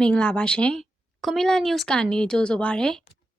မင်္ဂလာပါရှင်ကွန်မီလာ news ကနေကြိုဆိုပါရစေ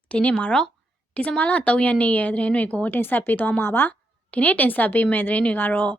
ဒီနေ့မှာတော့ဒီဇင်ဘာလ3ရက်နေ့ရဲ့သတင်းတွေကိုတင်ဆက်ပေးသွားမှာပါဒီနေ့တင်ဆက်ပေးမယ့်သတင်းတွေကတော့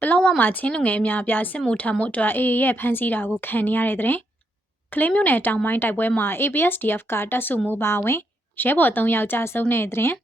ပလောဝမှာချင်းလူငယ်အများအပြားစစ်မှုထမ်းမှုအတွက် AA ရဲ့ဖမ်းဆီးတာကိုခံနေရတဲ့သတင်းကလေးမျိုးနယ်တောင်ပိုင်းတိုက်ပွဲမှာ APSDF ကတပ်စုမှုပါဝင်ရဲဘော်3ယောက်ကြာဆုံးတဲ့သတင်း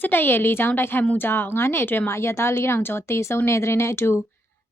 စစ်တပ်ရဲ့လေကြောင်းတိုက်ခိုက်မှုကြောင့်9နှစ်အတွင်းမှာရက်သား4000ကျော်တေဆုံးတဲ့သတင်းနဲ့အတူ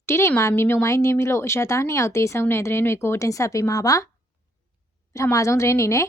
ဒီနေ့မှာမြေမြုံမိုင်းနင်းပြီးလို့ရက်သား2ယောက်တေဆုံးတဲ့သတင်းတွေကိုတင်ဆက်ပေးမှာပါ။ ပထမဆုံးသတင်းအနေနဲ့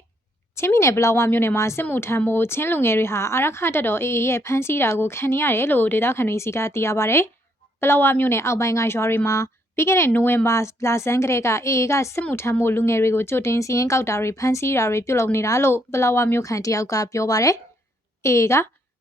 ချင်းပြည်နယ်ဘလောက်ဝမြို့နယ်မှာစစ်မှုထမ်းဖို့ချင်းလူငယ်တွေဟာအာရခတပ်တော် AA ရဲ့ဖမ်းဆီးတာကိုခံနေရတယ်လို့ဒေသခံတွေစီကသိရပါဗျ။ဘလောက်ဝမြို့နယ်အောက်ပိုင်းကရွာတွေမှာပြီးခဲ့တဲ့နိုဝင်ဘာလဆန်းကတည်းက AA ကစစ်မှုထမ်းဖို့လူငယ်တွေကိုကြိုတင်စီရင်ကောက်တာတွေဖမ်းဆီးတာတွေပြုလုပ်နေတာလို့ဘလောက်ဝမြို့ခံတယောက်ကပြောပါဗျ။ AA က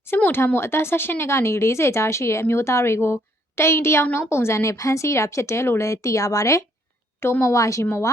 စစ်မှုထမ်းဖို့အသက်18နှစ်ကနေ40ကြားရှိတဲ့အမျိုးသားတွေကိုတအိမ်တယောက်နှုံးပုံစံနဲ့ဖမ်းဆီးတာဖြစ်တယ်လို့လည်းသိရပါဗျ။တိုးမဝရှိမဝ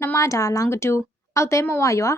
နှမဒါလောင်ကတူ အောက်သဲမဝရွာ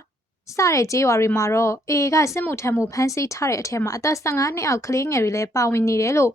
စတဲ့ကျေးရွာတွေမှာတော့အေအေကစစ်မှုထမ်းမှုဖမ်းဆီးထားတဲ့အထက်မှာအသက်15နှစ်အောက်ကလေးငယ်တွေလည်းပါဝင်နေတယ်လို့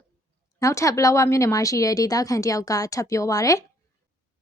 နောက်ထပ်ပလောဝမြို့နယ်မှာရှိတဲ့ဒေသခံတယောက်ကထပ်ပြောပါရယ်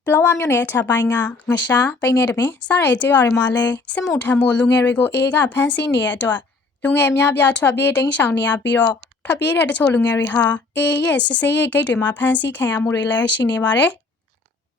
ပလောဝမြို့နယ်အထက်ပိုင်းကငရှားပိန်းနေတပင်စတဲ့ကျေးရွာတွေမှာလည်းစစ်မှုထမ်းမှုလူငယ်တွေကိုအေအေကဖမ်းဆီးနေတဲ့အတွက်လူငယ်အများပြားထွက်ပြေးတိမ်းရှောင်နေရပြီးတော့ထွက်ပြေးတဲ့တချို့လူငယ်တွေဟာအေအေရဲ့စစ်ဆေးရေးဂိတ်တွေမှာဖမ်းဆီးခံရမှုတွေလည်းရှိနေပါတယ်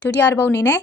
ဒုတိယတစ်ပုတ်အနေနဲ့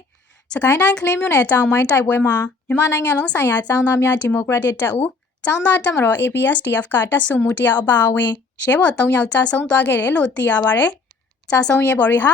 စကိုင်းတိုင်းကလေးမြို့နယ်တောင်ပိုင်းတိုက်ပွဲမှာ မြန်မာနိုင်ငံလုံးဆိုင်ရာចောင်းသားများဒီမိုကရက်တစ်တပ်ဦးចောင်းသားတပ်မတော် APSDF ကတပ်စုမှုတယောက်အပါအဝင်ရဲဘော်၃ယောက်ကြာဆုံးသွားခဲ့တယ်လို့သိရပါဗျ။ကြာဆုံးရဲဘော်တွေဟာ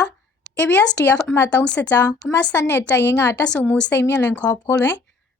APSDF အမှတ်3စစ်ကြောင်းအမှတ်7နဲ့တပ်ရင်းကတပ်စုမှုစိတ်မြင့်လွင်ခေါ်ဖိုးလွင်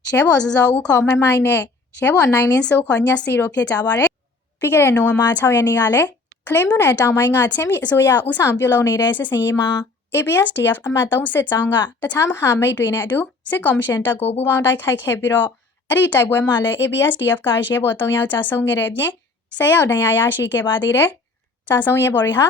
ရဲဘော်စောစောဦးခေါ်မိုင်းမိုင်းနဲ့ရဲဘော်နိုင်လင်းစိုးခေါ်ညက်စီတို့ဖြစ်ကြပါတယ်။ပြီးခဲ့တဲ့နိုဝင်ဘာ6ရက်နေ့ကလည်းကလေးမြို့နယ်တောင်ပိုင်းကချင်းပြည်အစိုးရဦးဆောင်ပြုလုပ်နေတဲ့စစ်စင်ရေးမှာ ABSDF အမှတ်3စစ်ကြောင်းကတခြားမဟာမိတ်တွေနဲ့အတူစစ်ကော်မရှင်တပ်ကိုပူးပေါင်းတိုက်ခိုက်ခဲ့ပြီးတော့အဲ့ဒီတိုက်ပွဲမှာလည်း ABSDF ကရဲဘော်3ယောက်ကြာဆုံးခဲ့တဲ့အပြင်10ယောက်ဒဏ်ရာရရှိခဲ့ပါသေးတယ်။ကြာဆုံးရဲဘော်တွေဟာ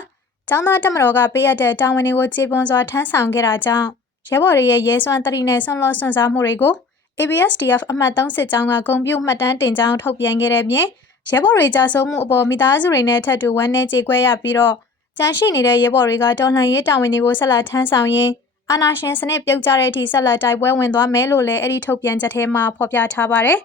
ကျောင်းသားတက်မတော်ကပေးအပ်တဲ့တာဝန်တွေကိုခြေပွန်စွာထမ်းဆောင်ခဲ့တာကြောင့်ရဲဘော်တွေရဲ့ရဲစွမ်းတတိနဲ့ဆွန့်လော့ဆွန့်စားမှုတွေကို ABSDF အမှတ်3စစ်ကြောင်းကဂုံပြုမှတ်တမ်းတင်ကြောင်းထုတ်ပြန်ခဲ့တဲ့ပြင်ရဲဘော်တွေကြာဆုံးမှုအပေါ်မိသားစုတွေနဲ့ထပ်တူဝမ်းနည်းကြေကွဲရပြီးတော့ ကြန့်ရှိနေတဲ့ရဲဘော်တွေကတော်လှန်ရေးတာဝန်တွေကိုဆက်လက်ထမ်းဆောင်ရင်းအာနာရှင်စနစ်ပြုတ်ကျတဲ့အထိဆက်လက်တိုက်ပွဲဝင်သွားမယ်လို့လည်းအဲ့ဒီထုတ်ပြန်ချက်ထဲမှာဖော်ပြထားပါတယ်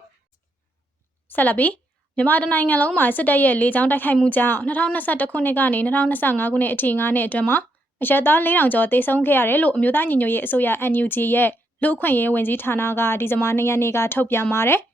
။ဆက်လက်ပြီးမြန်မာတနိုင်ငံလုံးမှာစစ်တပ်ရဲ့လေကြောင်းတိုက်ခိုက်မှုကြောင့်2021ခုနှစ်ကနေ2025ခုနှစ်အထိ9နှစ်အတွင်းမှာအရက်သား4000ကျော်သေဆုံးခဲ့ရတယ်လို့အမျိုးသားညီညွတ်ရေးအစိုးရ NUG ရဲ့လူ့အခွင့်အရေးဝန်ကြီးဌာနကဒီဇင်ဘာ2ရက်နေ့ကထုတ်ပြန်ပါတယ်။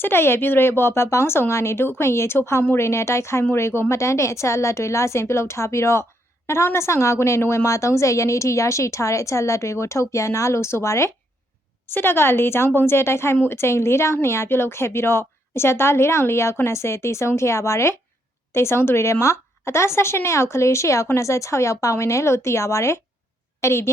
စစ်တပ်ရဲ့ပြည်သူတွေအပေါ်ဗတ်ပေါင်းဆောင်ကနေလူအခွင့်အရေးချိုးဖောက်မှုတွေနဲ့တိုက်ခိုက်မှုတွေကိုမှတ်တမ်းတင်အချက်အလက်တွေလာဆင်ပြုလုပ်ထားပြီးတော့2025ခုနှစ်နိုဝင်ဘာ30ရက်နေ့ထိရရှိထားတဲ့အချက်အလက်တွေကိုထုတ်ပြန်တာလို့ဆိုပါတယ်။စစ်တပ်ကလေကြောင်းပုံကျဲတိုက်ခိုက်မှုအကြိမ်4200ပြုလုပ်ခဲ့ပြီးတော့အရက်သား4480တိစုံခဲ့ရပါတယ်။တိစုံသူတွေထဲမှာအသက်16နှစ်အောက်ကလေး886ယောက်ပါဝင်တယ်လို့သိရပါတယ်။အဲ့ဒီပြ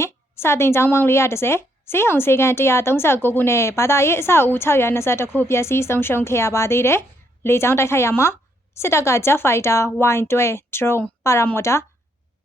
င်စာတင်ကျောင်းပေါင်း430 ဈေးအောင်ဈေးကန်139ခုနဲ့ဘာသာရေးအဆောက်အဦ622ခုပျက်စီးဆုံးရှုံးခဲ့ရပါသေးတယ်။လေကြောင်းတိုက်ခိုက်ရမှာစစ်တပ်က Jet Fighter, Y12, Drone, Paramotor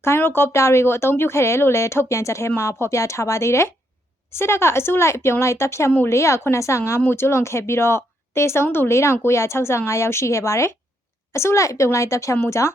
ဂိုင်းရိုကော်ပတာတွေကိုအသုံးပြုခဲ့တယ်လို့လည်းထုတ်ပြန်ချက်ထဲမှာဖော်ပြထားပါသေးတယ်။စစ်တပ်ကအစုလိုက်အပြုံလိုက်တပ်ဖြတ်မှု485မှုကျူးလွန်ခဲ့ပြီးတော့တေဆုံးသူ4965ယောက်ရှိခဲ့ပါတယ်။အစုလိုက်အပြုံလိုက်တပ်ဖြတ်မှုကြောင့်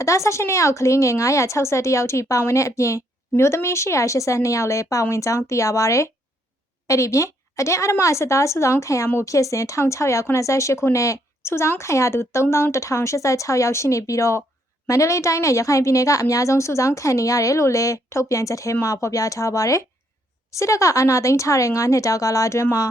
အသက်16နှစ်အောက်ကလေးငယ်961ယောက်ထိပါဝင်တဲ့အပြင် မျိုးသမီး182ယောက်လည်းပါဝင်ကြောင်းသိရပါတယ်။အဲ့ဒီပြင်အတင်းအဓမ္မစစ်သားစုဆောင်ခံရမှုဖြစ်စဉ်1688ခုနဲ့စုဆောင်ခံရသူ3186ယောက်ရှိနေပြီးတော့မန္တလေးတိုင်းနဲ့ရခိုင်ပြည်နယ်ကအများဆုံးစုဆောင်းခံနေရတယ်လို့လည်းထုတ်ပြန်ချက်ထဲမှာဖော်ပြထားပါတယ်။စစ်တပ်ကအာဏာသိမ်းထားတဲ့9နှစ်တာကာလအတွင်းမှာ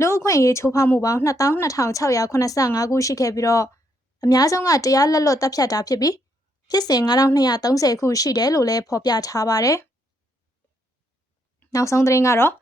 လူအခွင့်အရေးချိုးဖောက်မှုပေါင်း22,685ခုရှိခဲ့ပြီးတော့အများဆုံးကတရားလက်လွတ်တပ်ဖြတ်တာဖြစ်ပြီးဖြစ်စဉ်9230ခုရှိတယ်လို့လည်းဖော်ပြထားပါတယ်။ နောက်ဆုံးသတင်းကတော့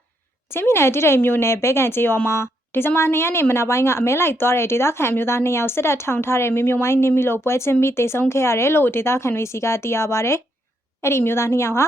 ချင်းပြည်နယ်တိတိမ်မြို့နယ်ဘဲကန်ကျေးရွာမှာဒီဇင်ဘာ2ရက်နေ့မနက်ပိုင်းကအမဲလိုက်သွားတဲ့ဒေသခံအမျိုးသား2ယောက်စစ်တပ်ထောင်ထားတဲ့မြေမြုံမိုင်းနင်းမိလို့ပွဲချင်းပြီးတေဆုံးခဲ့ရတယ်လို့ဒေသခံတွေစီကသိရပါဗျ။အဲ့ဒီမျိုးသား2ယောက်ဟာ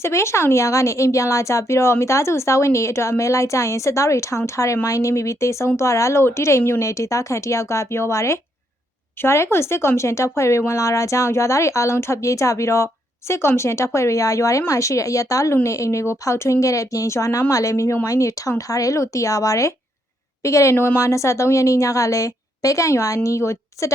စစ်ပေးရှောင်နေရာကနေအိမ်ပြန်လာကြပြီးတော့မိသားစုစားဝတ်နေအတွက်အမဲလိုက်ကြရင်စစ်သားတွေထောင်ထားတဲ့မိုင်းနင်းမိပြီးတေဆုံးသွားတာလို့တိတိမ်မြို့နယ်ဒေသခံတယောက်ကပြောပါဗျ။ရွာထဲကိုစစ်ကော်မရှင်တပ်ဖွဲ့တွေဝင်လာတာကြောင့်ရွာသားတွေအားလုံးထွက်ပြေးကြပြီးတော့ စစ်ကော်မရှင်တပ်ဖွဲ့တွေကရွာထဲမှာရှိတဲ့အရက်သားလူနေအိမ်တွေကိုဖောက်ထွင်းခဲ့တဲ့အပြင်ရွာနားမှာလည်းမြေမြုံမိုင်းတွေထောင်ထားတယ်လို့သိရပါဗျ။ပြီးခဲ့တဲ့နိုဝင်ဘာ23ရက်နေ့ညကလည်းဘဲကန်ရွာအနီးကိုစစ်တ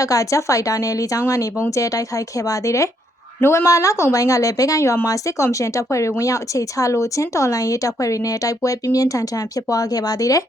ပ်က Jet Fighter နဲ့လေကြောင်းကနေပုံကျဲတိုက်ခိုက်ခဲ့ပါသေးတယ်။နိုဝင်ဘာလကုန်ပိုင်းကလည်းဘဲကန်ရွာမှာစစ်ကော်မရှင်တပ်ဖွဲ့တွေဝင်ရောက်အခြေချလို့ချင်းတော်လန်ရေးတပ်ဖွဲ့တွေနဲ့တိုက်ပွဲပြင်းပြင်းထန်ထန်ဖြစ်ပွားခဲ့ပါသေးတယ်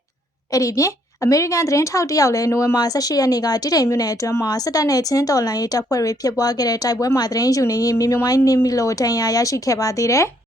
အဲ့ဒီပြင် အမေရိကန်သတင်းထောက်တစ်ယောက်လည်းနိုဝင်ဘာ18ရက်နေ့ကတိတိမ်မြို့နယ်အတွင်းမှာစစ်တပ်နဲ့ချင်းတော်လှန်ရေးတပ်ဖွဲ့တွေဖြစ်ပွားခဲ့တဲ့တိုက်ပွဲမှာသတင်းယူနေရင်မြေမြမိုင်းနင်းမိလို့ဒဏ်ရာရရှိခဲ့ပါသေးတယ်